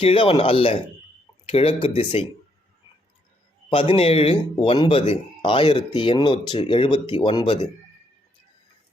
கிழவன் அல்ல கிழக்கு திசை. பதினேழு ஒன்பது ஆயிரத்தி எண்ணூற்று எழுபத்தி ஒன்பது.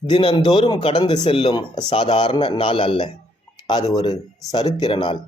தினந்தோறும் கடந்து செல்லும் சாதாரண நாள் அல்ல அது ஒரு சரித்திர நாள்.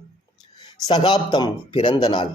சகாப்தம் பிறந்த நாள்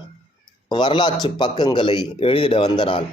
வரலாற்று பக்கங்களை எழுதிட வந்த நாள்.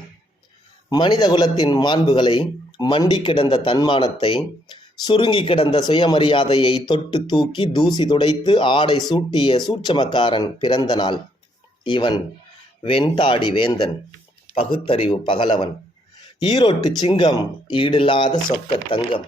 மனிதகுலத்தின் மாண்புகளை மண்டி கிடந்த தன்மானத்தை சுருங்கி கிடந்த சுயமரியாதையை தொட்டு தூக்கி தூசி துடைத்து ஆடை சூட்டிய சூட்சமக்காரன் பிறந்த நாள். இவன் வெண்தாடி வேந்தன் பகுத்தறிவு பகலவன் ஈரோட்டு சிங்கம் ஈடில்லாத சொக்க தங்கம்.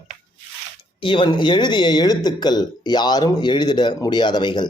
இவன் எழுதிய எழுத்துக்கள் யாரும் எழுதிட முடியாதவைகள்.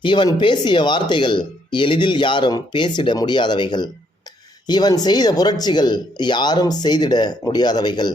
இவன் பேசிய வார்த்தைகள் எளிதில் யாரும் பேசிட முடியாதவைகள். இவன் செய்த புரட்சிகள் யாரும் செய்திட முடியாதவைகள்.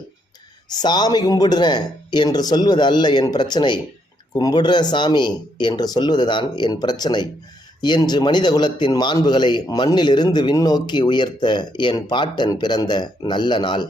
சாமி கும்பிடுறேன் என்று சொல்வது அல்ல என் பிரச்சனை. கும்பிடுற சாமி என்று சொல்வதுதான் என் பிரச்சனை. என்று மனித குலத்தின் மாண்புகளை மண்ணிலிருந்து விண்ணோக்கி உயர்த்த என் பாட்டன் பிறந்த நல்ல நாள்.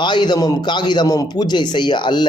ஆயுதமும் காகிதமும் பூஜை செய்ய அல்ல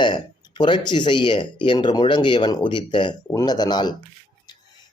புரட்சி செய்ய என்று முழங்கியவன் உதித்த உன்னத நாள்.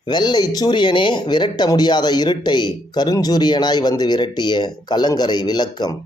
வெள்ளை சூரியனே விரட்ட முடியாத இருட்டை கருஞ்சூரியனாய் வந்து விரட்டிய கலங்கரை விளக்கம்.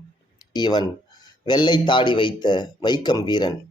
இவன் வெள்ளை தாடி வைத்த வைக்கம் வீரன்.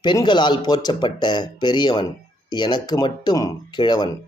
பெண்களால் போற்றப்பட்ட பெரியவன் எனக்கு மட்டும் கிழவன்.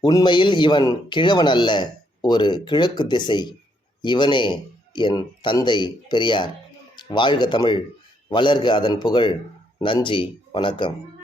உண்மையில் இவன் கிழவன் அல்ல ஒரு கிழக்கு திசை. இவனே என் தந்தை பெரியார். வாழ்க தமிழ் வளர்க அதன் புகழ். நன்றி வணக்கம்.